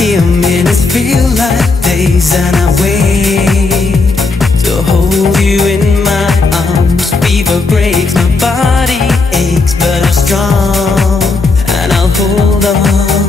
here, minutes feel like days, and I wait to hold you in my arms. Fever breaks, my body aches, but I'm strong, and I'll hold on.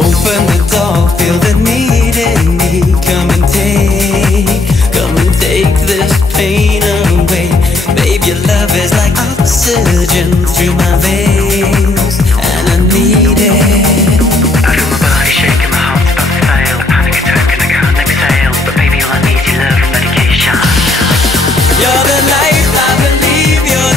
Open the door, feel the need in me. Come and take, come and take this pain away. Babe, your love is like oxygen through my veins,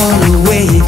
Wanna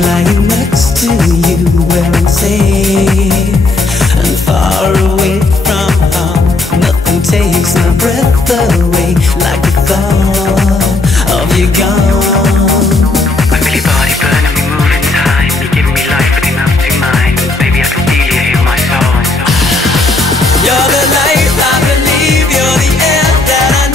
lying next to you where I'm safe and far away.